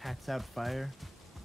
Pats out fire.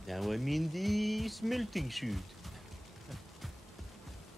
Now I'm in the smelting chute.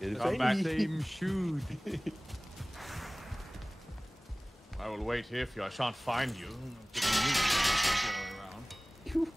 Gotta Come back. Same shoot. I will wait here for you. I shan't find you. Giving you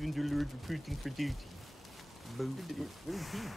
going around. Recruiting for duty. Boop. Where, where did he go?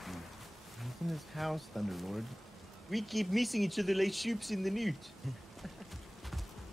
He's in his house, Thunderlord. We keep missing each other like shoops in the newt.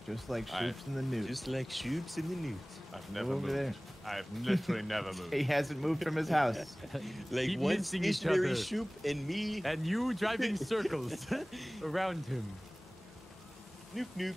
Just like I- shoops in the news. Just like shoops in the newt. I've never over moved. there. I've literally never moved. He hasn't moved from his house. Like Keep one missing each stationary shoop and me. And you driving circles around him. Nuke nuke.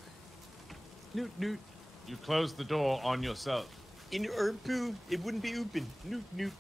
Newt, newt. You closed the door on yourself. In our poo, it wouldn't be open. Nuke nuke.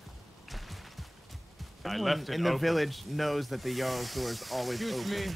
I Everyone left in the open. village knows that the Jarl's door is always Excuse open. me.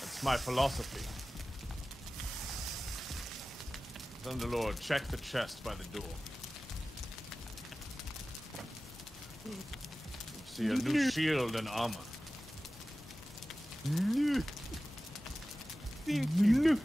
That's my philosophy. Thunderlord, check the chest by the door. See a new shield and armor. Thank you.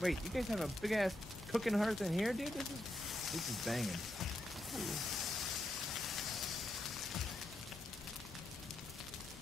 Wait, you guys have a big ass cooking hearth in here, dude? This is this is banging.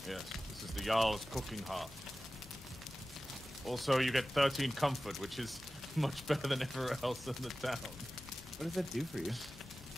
Yes, this is the Jarl's cooking hearth. Also, you get 13 comfort, which is much better than everywhere else in the town. What does that do for you?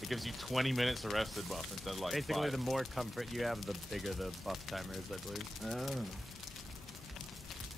It gives you 20 minutes of rested buff instead of like Basically, five. the more comfort you have, the bigger the buff timer is, I believe. Oh.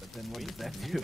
But then what does that do?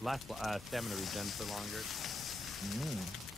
Last uh, stamina regen for longer. Mm.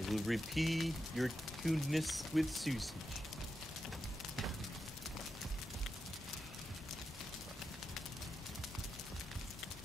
I will repay your coolness with sausage.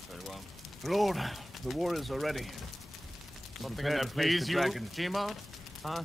Very well. Lord, the warriors are ready. Something Prepare that to please you, dragon. Gmod? Huh?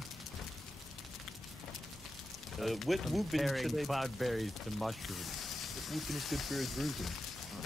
Uh, what whooping Comparing should I... cloudberries to mushrooms. What whooping is good for a druid?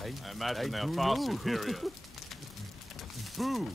I imagine I they're far superior. Boo!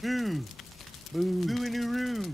Boo! Boo. Boo and roo!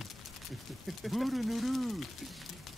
Boo-doo-doo-doo.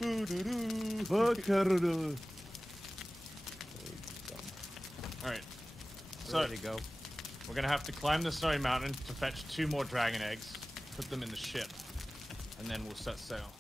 Boo doo doo! Buckaroo. Alright. So, Ready to go. we're gonna have to climb the snowy mountain to fetch two more dragon eggs, put them in the ship, and then we'll set sail.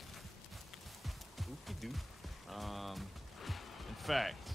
Oopie doo. Um, in fact,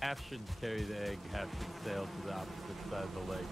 Half should carry the egg, half should sail to the opposite side of the lake.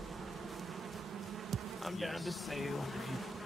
I'm Yes. down to sail.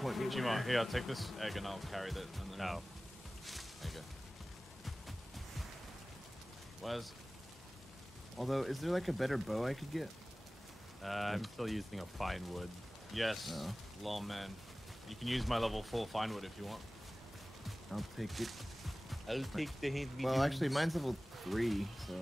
Point me Gmod, where. here, I'll take this egg and I'll carry that. And then No. There you go. Where's Although, is there like a better bow I could get? Uh, I'm still using a fine wood. yes, Oh. lawman. You can use my level four fine wood if you want. I'll take it. I'll take the hand me Well, actually, mine's level three, so.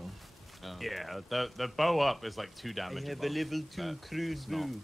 Oh. Yeah. The the bow up is like two damage. I damage. have a level 2 that. cruise not- boo.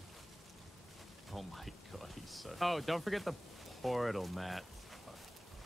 Oh my god, he's so. Oh, don't forget the portal mat.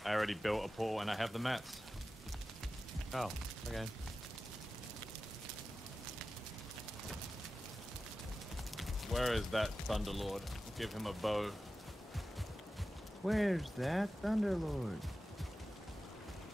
I already built a portal and I have the mats. Oh, okay. Where is that Thunderlord? I'll give him a bow. Where's that Thunderlord?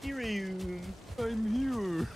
Here I am. I'm here.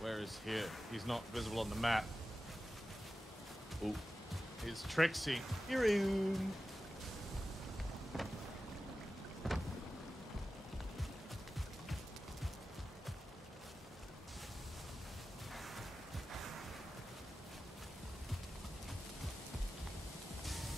Where is here? He's not visible on the map. Oh, He's Trixie. here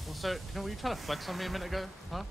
Also, were you trying to flex on me a minute ago? Huh?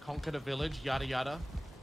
Conquered a village, yada yada.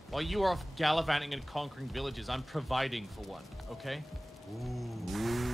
While you are off gallivanting and conquering villages, I'm providing for one, okay?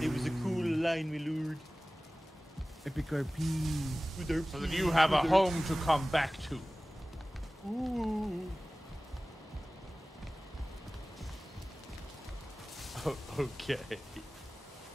It was a cool line, my lord. Epic RP. So that you have a home to come back to. Ooh. Oh, okay.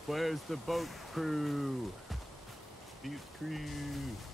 Where's the boat crew? Boot crew.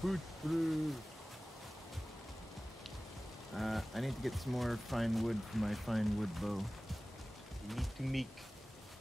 Boot crew. Uh, I need to get some more fine wood for my fine wood bow. We need to make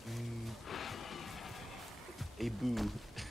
mm, a boo.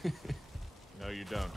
No, you don't.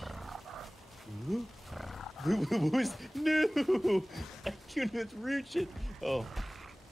What was no? I cannot reach it. Oh,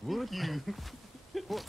What? You. What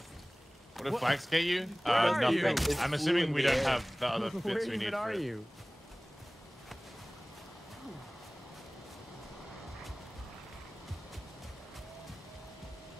did What? flax get you? Where Uh, are nothing. you? I'm assuming we don't air. have the other Where bits we even need are for it. you?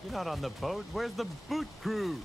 You're not on the boat. Where's the boot crew?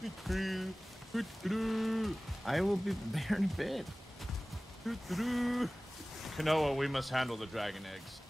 Boot crew. Boot crew. I will be there in a bit. Boot. Qynoa, we must handle the dragon eggs.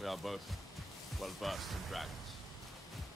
We are both well versed in dragons.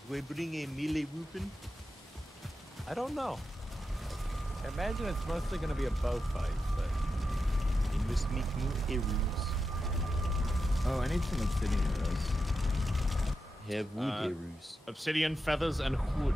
Do I bring a melee weapon? I don't know. I imagine it's mostly gonna be a bow fight, but I must make more arrows. Oh, I need some obsidian arrows. Have wood Uh, arrows. Obsidian feathers and wood.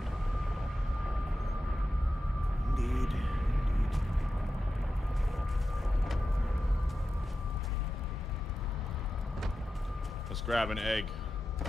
Grab an egg. I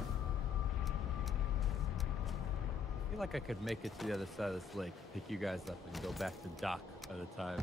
feel like I could make it to the other side of this lake, pick you guys up, and go back to dock by the time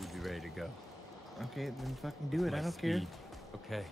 we'd be ready to go. Okay, then fucking do it. My I don't care. Okay.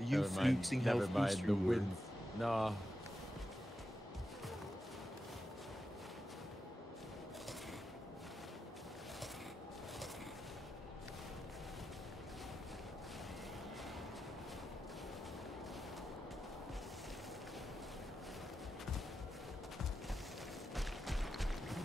Are you Never mind, flukesing never health mind, the or- winds.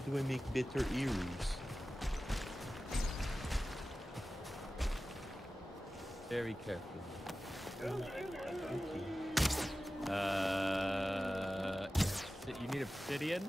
Do I make bitter arrows? Very careful. Okay. Uh, you need obsidian?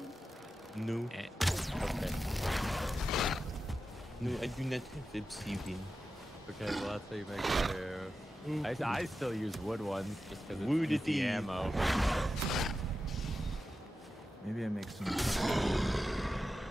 No, Eh, Okay. no, I do not have obsidian. Okay, well that's how you make that arrow. I, I still use wood ones just because it's Wood easy ammo. Maybe I make some.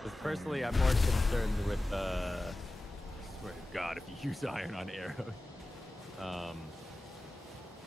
'Cause personally, I'm more concerned with, uh, I swear to God, if you use iron on arrows. Um,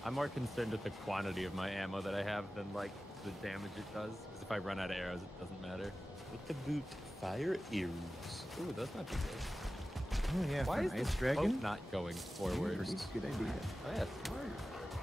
I'm more concerned with the quantity of my ammo that I have than, like, the damage it does. Because if I run out of arrows, it doesn't matter. With the boot, fire arrows? Ooh, that's not too good. Oh yeah, Why for is an this ice dragon. not going forward? That's a good idea. Oh, yeah, smart.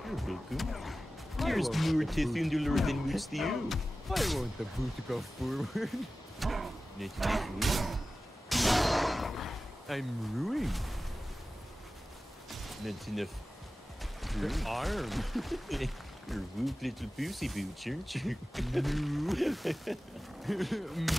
You're welcome. Here's more the to Thunderlord than meets to you. Why won't the boot go forward? Not enough room. I'm ruined. Not enough Your arm. You're whoop little pussy boots, aren't you?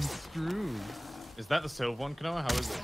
screw. Is that the silver one, Qynoa? How is it?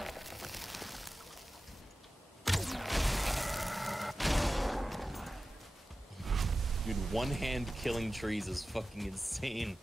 Dude, one hand killing trees is fucking insane.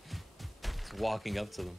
Just walking up to them.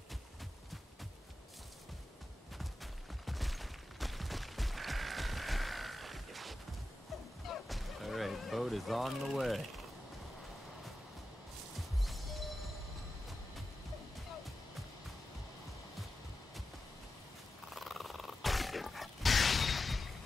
All right, boat is on the way.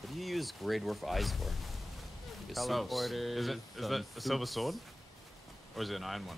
What do you use Grey Dwarf eyes for? I guess Oh, is it is that a silver sword? Or is it an iron one?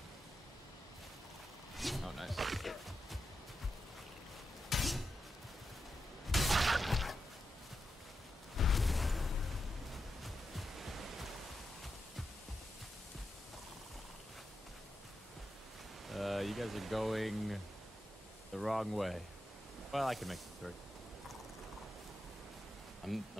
Oh, nice. Uh, you guys are going the wrong way. Well, I can make this work.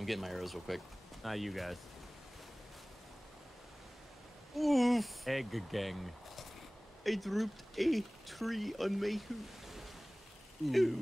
I'm, I'm getting my arrows real quick. Not you guys. Oof! Egg gang. I dropped a tree on my hood. Oof.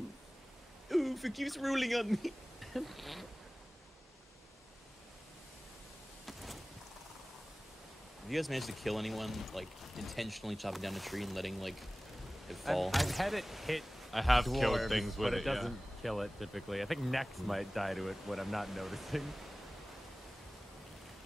Oof, it keeps rolling on me. Have you guys managed to kill anyone, like, intentionally chopping down a tree and letting, like, it fall? I've, I've had it hit I have dwarves, killed things with but it, it yeah. Kill it typically. I think necks might die to it when I'm not noticing.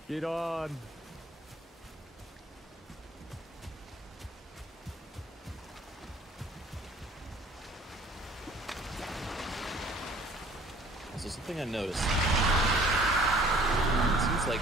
Get on. So something I noticed. It seems like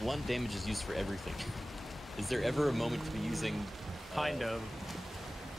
blunt damage is used for everything. Is there ever a moment to be using uh, Kind of.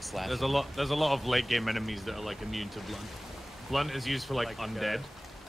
Slash? There's a lot. There's a lot of late game enemies that are like immune to blunt. Blunt is used for like, Like, uh, undead.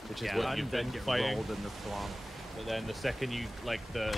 which is Yeah, what you've then been get fighting. rolled in the swamp. But then the second you like the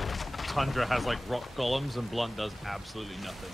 tundra has like rock golems and blunt does absolutely nothing.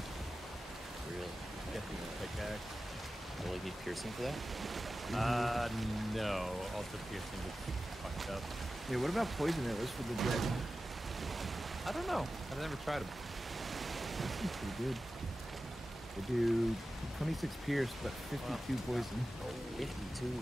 Really? Getting a pickaxe. Will I need piercing for that? Uh, no. Also piercing is fucked up. Yeah, what about poison arrows for the dead? I don't know. I've never tried them. That's pretty good. They do 26 pierce, but 52 poison. 52. Ooh.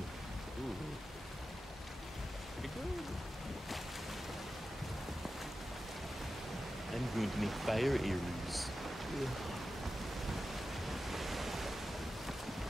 Pretty good. I'm going to make fire arrows.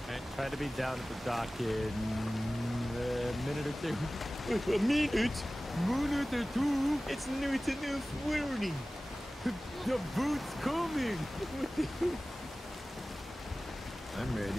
Alright, try to be down at the dock in a minute or two. A minute? Minute or two. It's not enough warning. The boot's coming. I'm ready.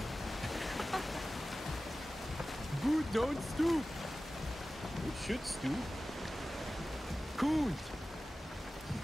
Boot, don't stoop. It should stoop. Coons.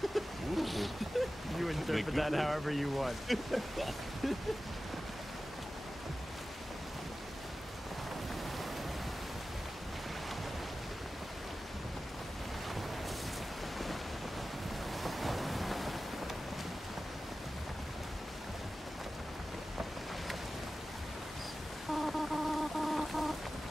You interpret that however you want.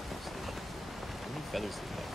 How many feathers do you have?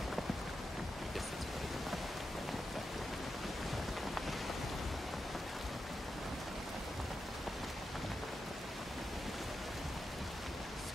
I guess that's right.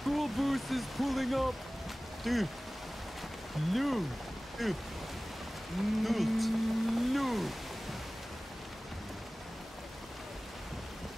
School boost is pulling up. Dude, dude.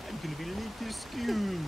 I'm gonna be late to school.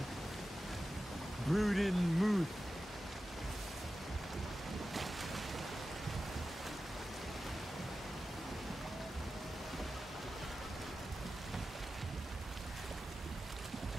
Broodin Moose.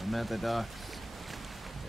I'm at the docks.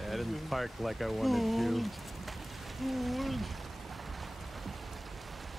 Yeah, I didn't park like I wanted to.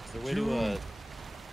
Is there a way to, uh,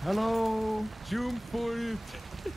Hello? Jump for it.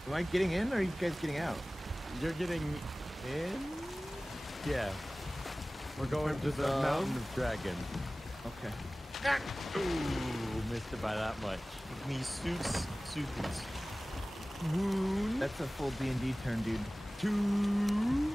Am I getting in or are you guys getting out? You're getting in? Yeah. We're going to the Purpose of- Mountain of Dragons. Okay. Ooh, missed it by that much. give me suits, suits. That's a full D&D turn, dude. Two.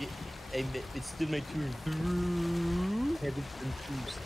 Yeah, it's still my turn. Through. Heavens and truths.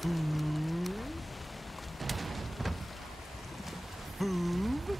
Food. Food.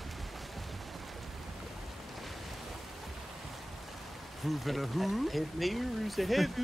Food and a who? Have my arrows ahead of.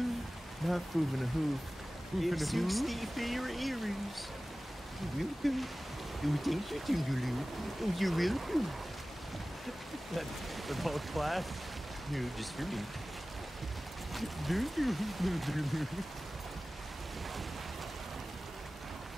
Not moving a hoof. And a who? Steve for your ears. You're welcome. Oh, thanks for Tingaloo. Oh, you're welcome. The whole class? No, just for me. We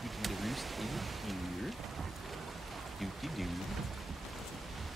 can roost in here. Dooty doo.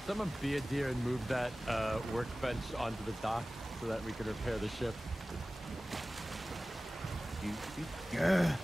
Someone be a deer and move that uh, workbench onto the dock so that we can repair the ship. Ugh.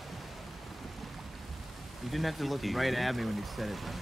You didn't have to look right at me when you said it, man.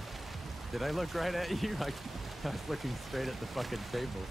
Did I look right at you? I, I was looking straight at the fucking table.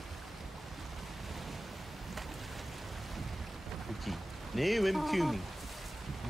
Okay. Now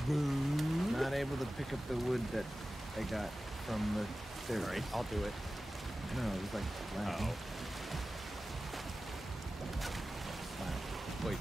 I'm. Not able to pick up the wood that I got from the stairs. Alright, I'll do it. No, it was like flat. Oh. Flat. Wait.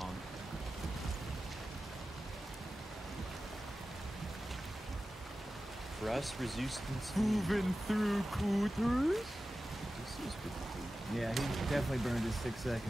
On. Frost resistance. Moving through quarters. This is pretty. Yeah, he definitely burned his six seconds.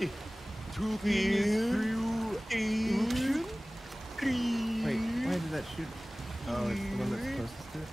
Is through. Wait, why did that shoot? Oh, it's the one that's closest to it?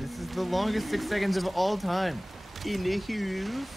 This is the longest six seconds of all time. In a hoof.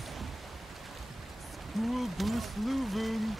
School boost moving.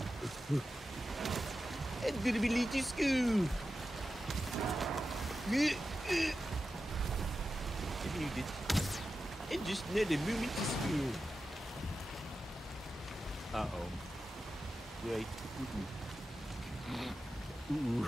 I'm gonna be late to school. Knew it. And just a moment to school. Uh oh. Right. Ooh.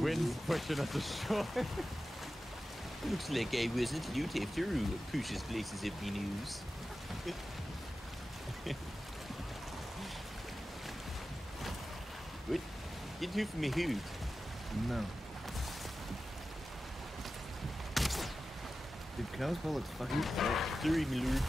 Wind's pushing us ashore. Looks like I wasn't late after all. Pushes places up my nose. What? Get you from me hood. No. Dude, Knosbo looks fucking sick. Sorry, my lord.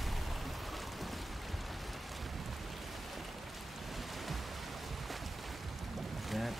Is that,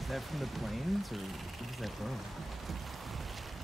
is that from the plains, or what is that from?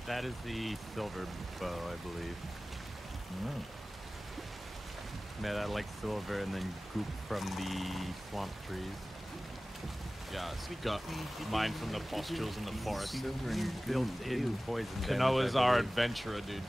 That is the silver bow, I believe. Oh. Made out of like silver and then goop from the swamp trees. Yeah, we got mine from the pustules in the forest. Silver and Built in poison. Qynoa's damage, our adventurer, dude.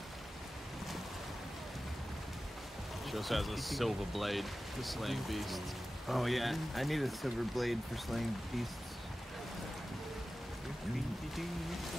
She also has a silver blade for slaying beasts. Oh yeah, I need a silver blade for slaying beasts.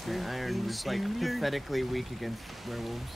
My iron was like pathetically weak against werewolves.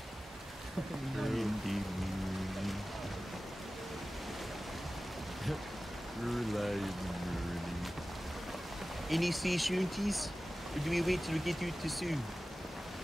Any sea shunties? Or do we wait till we get you to Sue?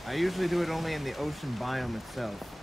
I usually do it only in the ocean biome itself.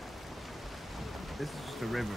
This is just a river.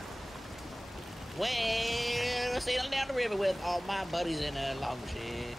Well, sailing down the river with all my buddies in a long shed.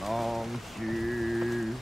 Long shoe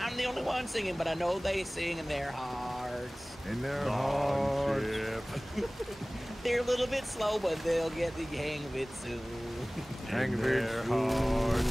I'm the only one singing, but I know they sing in their hearts. in their Long hearts. ship. They're a little bit slow, but they'll get the hang of it soon. Hang of it, their food.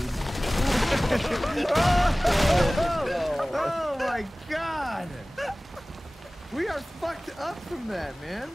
No. Oh, oh my god! We are fucked up from that, man.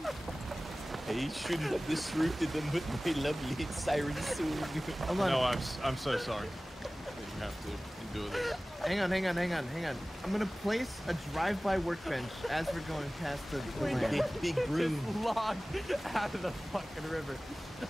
I shouldn't have disrupted them with my lovely siren soon. No, I'm s- I'm so sorry that you have to this. Hang on, hang on, hang on, hang on. I'm gonna place a drive-by workbench as we're going past the. Big, big broom. Just logged out of the fucking river.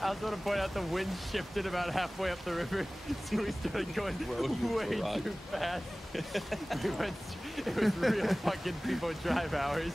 I was going to point out the wind shifted about halfway up the river, so we started going way too fast. we went, it was real fucking people drive hours.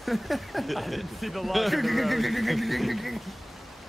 I didn't see the log in the road.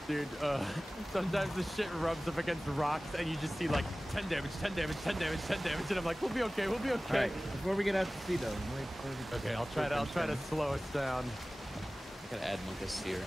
Dude, uh, sometimes the shit rubs up against rocks and you just see like 10 damage, 10 damage, 10 damage, 10 damage, and I'm like, we'll be okay, we'll be okay. Alright, before we get out to sea though, let me close the Okay, I'll try to, I'll try to slow us down. I gotta add Monka Seer.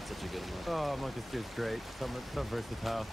It's such a good one. Oh, Monk is great. So, mu- so versatile.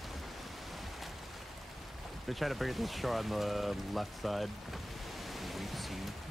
They try to bring it to shore on the left side.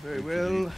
Very well.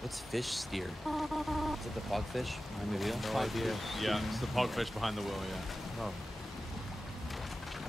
What's fish steer? Is it the pogfish behind the wheel? No idea. Yeah, it's the pogfish behind the wheel. Yeah. Oh.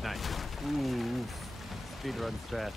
Nice. Ooh. Speed run strats.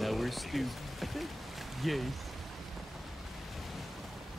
Now we're stupid. Yes.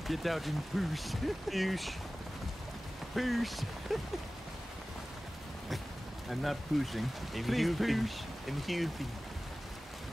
Get out and push. Douche. push. I'm not pushing. I'm Please huping. push. I'm huping.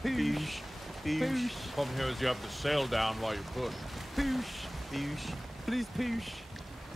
Push. Douche. Douche. Push. Problem here is you have to sail down while you push. Push. Douche. Please push.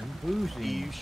I'm pushing.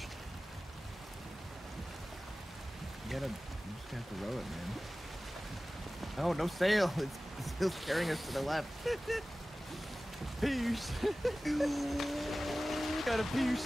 You gotta, you just have to row it, man. Oh, no sail. It's, it's still carrying us to the left. Push. Gotta push.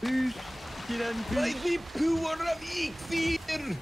Push. Get on By push. the power of Eikthyr!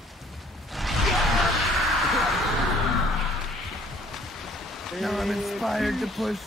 Now I'm inspired to push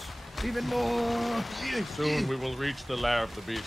even more. Soon we will reach the lair of the beast.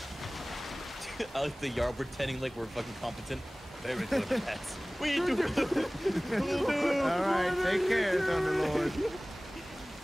I like the yard pretending like we're fucking competent. Very good pets. We do All right, take care, Thunderlord.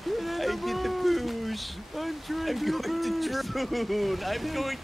I did the push. I'm trying I'm to going to reverse. I'm going to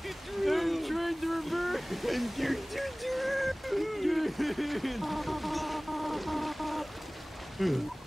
I'm trying to reverse. I'm going to drown.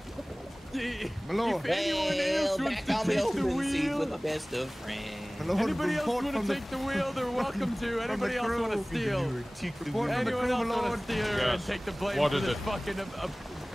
My lord. If anyone else Well, wants to take the wheel, with the best of friends. My lord, anybody else want to from the- take the wheel, they're welcome to. Anybody else want to steal? Take Report wheel. from the Anyone crew, else want to steal and take the blame What for is this it? fucking uh, uh,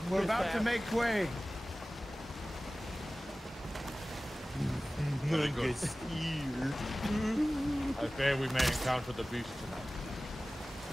We're about to make way. Good. Steer. I fear we may encounter the beast tonight.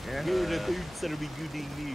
Yeah. You're the dudes that'll be good in you.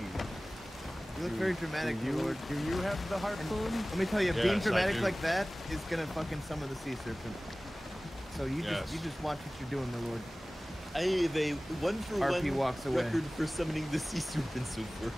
You look very dramatic, do you, lord. do you have the harpoon? Let me tell you, Yes, being dramatic like that is gonna fucking summon the sea serpent. So you Yes. just you just watch what you're doing, my lord. I have a one for RP one walks away. record for summoning the sea serpent so far.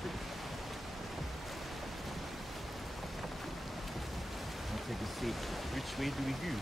I'll take a seat. Which way do we go?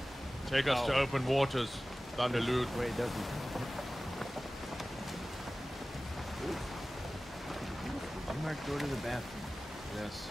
Take us to Oh. open waters, Thunderloot. Wait, doesn't. Mark, go to the bathroom. Yes.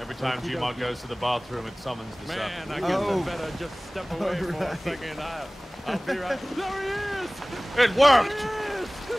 Every time Gmark goes to the bathroom, it summons the Man, I serpent. guess Oh. I better just step away oh, for a second. I, I'll be right. There he is! It worked!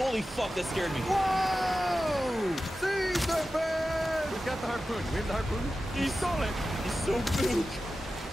Holy fuck, that scared me. Whoa! See the bed! We've got the harpoon. We have the harpoon. He stole it. He's so big.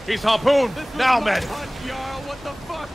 He's harpooned! This Now, my men! hunt, Jarl. What the fuck?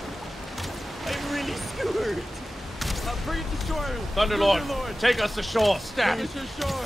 I'm really scared. Thunderlord, Thunderlord. take us ashore. Bring Stab! us to shore.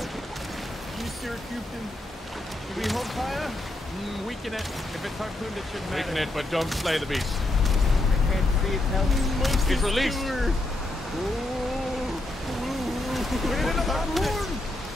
You sir Cupid. Can we hold fire? Mm, weaken it. If it's harpooned, it shouldn't matter. Weaken it, but don't slay the beast. I can't see it now. He's released.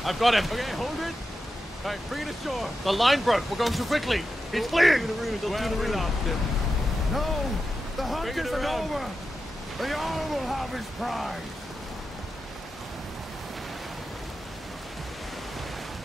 I've got him. Okay, hold it. All right, bring it ashore. The line broke. We're going too quickly. He's fleeing. Do the ruse, don't Well, do the we ruse. lost it. No! The hunt Bring it isn't over! The Jarl will have his prize!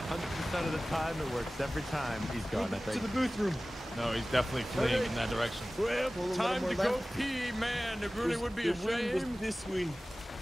100% of the time, it works every time. He's Go gone, I back to the booth room. No, he's definitely fleeing in that direction. Well, Pull a little time more to go left. pee, man. It really would be a the room was shame. this way.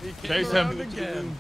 He Chase him. again.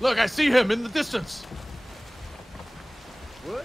Look, I see him in the distance. What?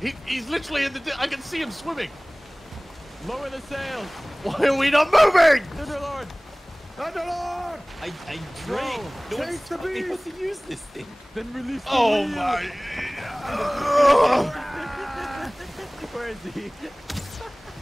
He, he's literally in the. Di- I can see him swimming. Lower the sails. Why are we not moving? Thunderlord. Thunderlord! I, I drank. No, chase one's the taught me how to use this thing. Then release the Oh wheel. my. Where is he?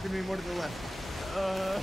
Give me more to the left. Uh,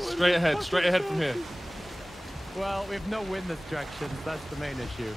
Straight ahead, straight ahead from here. well, we have no wind this direction. That's the main issue.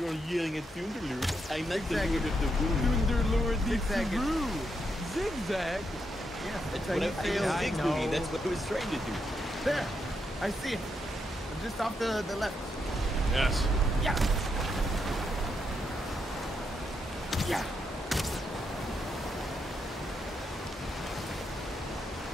You're yelling at Thunderlord. I'm not the Zigzag. lord of the room. Thunderlord the Zigzag it. Peru. Zigzag. Yeah, That's how what I, you I fail. was zigzagging. That's what I was trying to do. There! I see it. I'm Just off the, the left. Yes. Yeah! Yeah!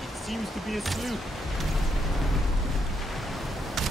It seems to be a sloop.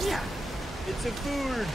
Yeah! It's a food.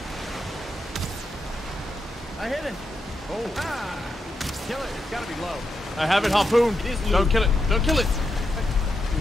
I hit it! Oh, Ah! kill it. It's gotta be low. I have it harpooned. It is Don't kill it. Don't kill it.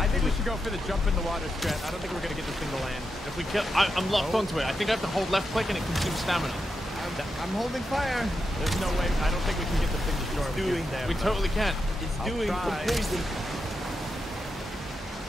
I think we should go for the jump in the water strat. I don't think we're gonna get this thing to land. If we kill, I, I'm locked Oh. onto it. I think I have to hold left click and it consumes stamina. I'm, I'm holding fire! There's no way. I don't think we can get this thing to shore. with doing- your stamina. We totally can. It's I'll doing try. a poison.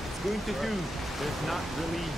It's going to do. There's not really.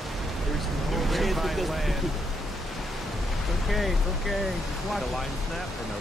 There's no No way chance by it does land. It's okay, it's okay. Just watch The line snap or no?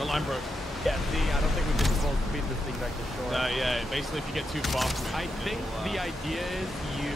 The line broke. Yeah. See, I don't think we can full speed this thing back to shore. Uh, yeah, basically if you get too far from it, I think uh, the idea is you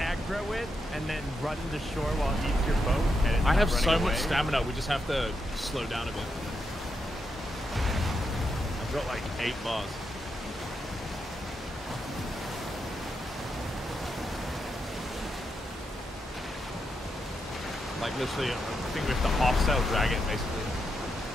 aggro it and then run to shore while it eats your boat. And it's I have so running much stamina, we just have to slow down a bit. I've got like eight bars. Like literally, I think we have to half sail drag it basically.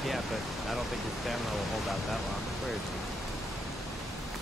Yeah, but I don't think your stamina will hold out that long. Where is he?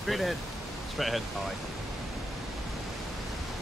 Straight ahead. Straight ahead. Oh, I see.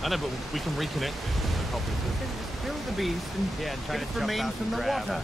I know, but we can reconnect it. with help with this. Just kill the beast and Yeah, and try get to its jump remains out from the grab water.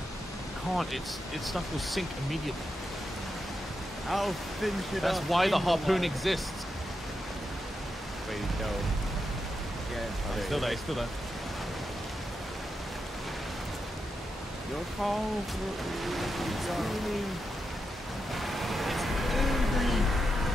Can't. It's its stuff will sink immediately. I'll finish it That's why the harpoon water. exists. Way to go. Yeah, Oh, there Still you there. Still there. Your call for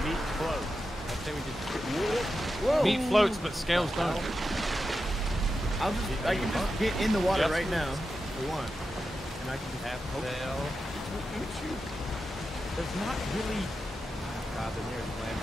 Meat floats. I say we just. Whoa! Meat floats, but scales don't. I'll just, I can just get in the water Yep. right now we want. And I can just Half oh, sail. There's not really. God, the nearest land.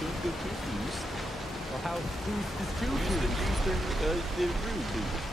Go too fast. Well, how boost is too Use the boost? the uh, the root boost.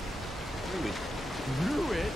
Root it. Through it.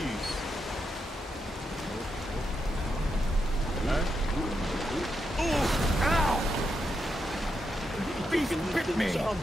Use. beast bit me! Jump.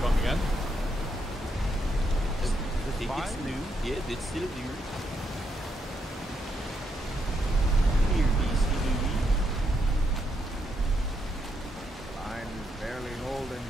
Fuck again. I think it's fine? new. Yeah, it's still new. Here, beastie baby. Line is barely holding.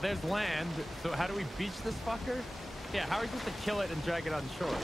Well, there's land. So how do we beach this fucker? Yeah, how are we supposed to kill it and drag it on shore?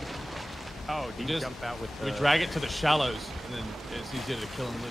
Oh, do you just- jump out with the... We drag it to the shallows, and then it's easier to kill and loot.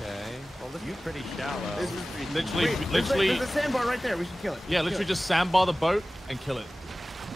Okay. Well, this is pretty shallow. This is Literally, Wait, there's, like, literally, there's a sandbar right there. We should kill it. yeah, literally it. just sandbar the boat and kill it.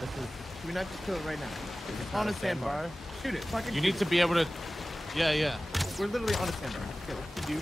This is Should we not just kill it right now? It's on a a sandbar. sandbar? Shoot it. Fucking You shoot need to be able to, yeah, yeah. We're literally on a sandbar. Kill it. You.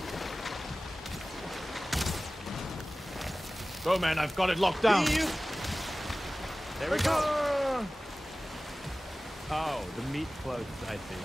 Go, man, I've got it locked down. There we go. Oh, the meat floats, I think.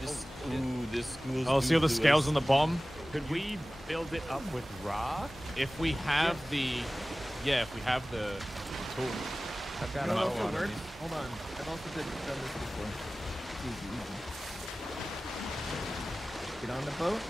This, oh, ooh, this goes Oh, see all the scales on the bomb? Could we build it up with rock? If we have the, yeah, if we have the tool. I've got You a know know what also works? Hold on. I've also did, done this before. Easy, easy. Get on the boat,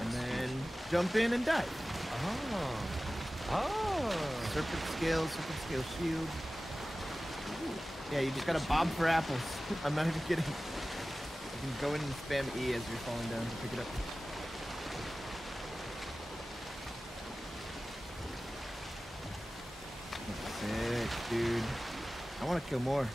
and then jump in and dive. Oh. Oh. Serpent scale, serpent scale shield. Yeah, you just gotta bob for apples. I'm not even kidding. You can go in and spam E as you're falling down to pick it up. Sick, dude. I want to kill more.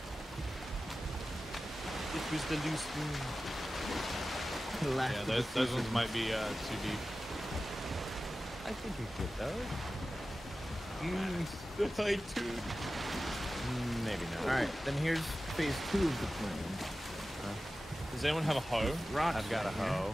This was the loose moon. Yeah, those, those ones might be uh, too deep. I think we get those. Mm, the fight too. Mm, maybe not. All right, then here's phase two of the plan. Does anyone have a hoe? Rocks I've got a hoe.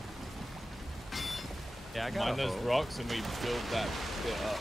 Yeah, I got Mine a those hoe. rocks and we build that bit up.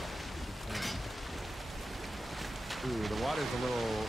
Ooh, the water's a little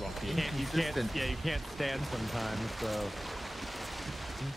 Rocky. You can't, you can't, yeah, you can't stand sometimes, so.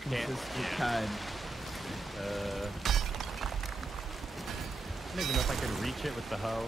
Inconsistent yeah. tide. Uh, I don't even know if I can reach it with the hoe.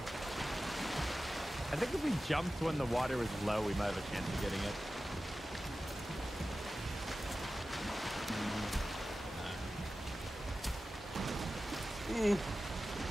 I think if we jumped when the water was low, we might have a chance of getting it.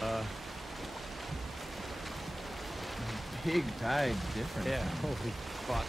Uh, Big tide difference. yeah, holy fuck.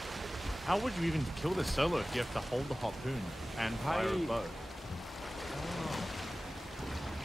How would you even kill this solo if you have to hold the harpoon and fire a I- bow?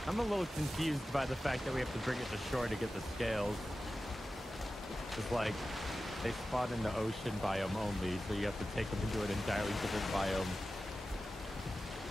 I'm a little confused by the fact that we have to bring it to shore to get the scales. It's like they spawn in the ocean biome only, so you have to take them into an entirely different biome.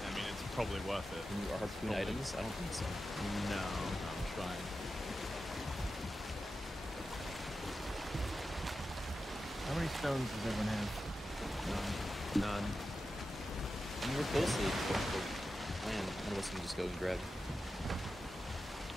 I mean, it's probably worth it. And your harpoon items? I don't think so. No, I'm trying. How many stones does everyone have? None. And we're close to the the land. One of us can just go and grab.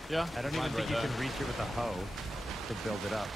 Yeah, I don't even think right you there. can reach it with a hoe to build it up.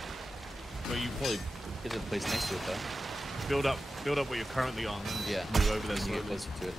But you Probably get a place next to it though. build up, build up what you're currently on, and Yeah. move over there Then you get slowly. closer to it.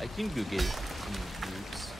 I can go get some roots.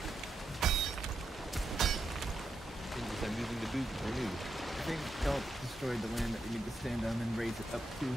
And if I'm moving the boot, remove. I think don't destroy the land that we need to stand on and raise it up to.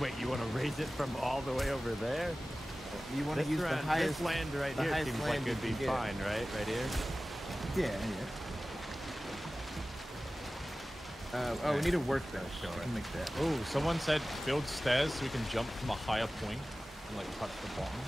Wait, you want to raise it from all the way over there? You want to use the highest land right here seems like it'd be fine, right? Right here? Yeah, yeah. Uh, oh, we need a workbench. Sure. We can make that. Oh, someone said build stairs so we can jump from a higher point and like touch the bottom.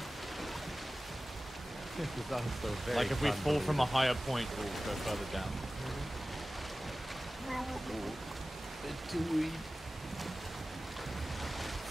This is also very like if we fall from a higher point, we'll go further down.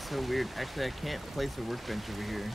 So weird. Actually, I can't place a workbench over here.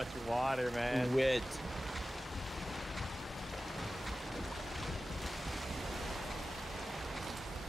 It's too much water, man. Wet.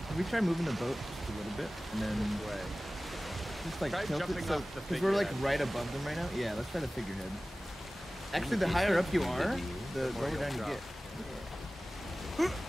Can we try moving the boat just a little bit and then Way. just like Try tilt it jumping so the because we're like right above them right now. Yeah, let's try the figurehead. Actually, the higher up you are, the the lower down you get.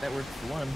That works for one.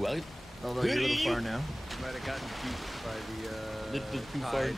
Well, Although you're a little far now. Might have gotten beat by the uh, little too far. tide.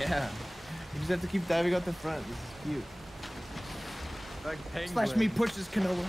Yeah. You just have to keep diving out the front. This is cute. Like Slash me penguin. pushes canola.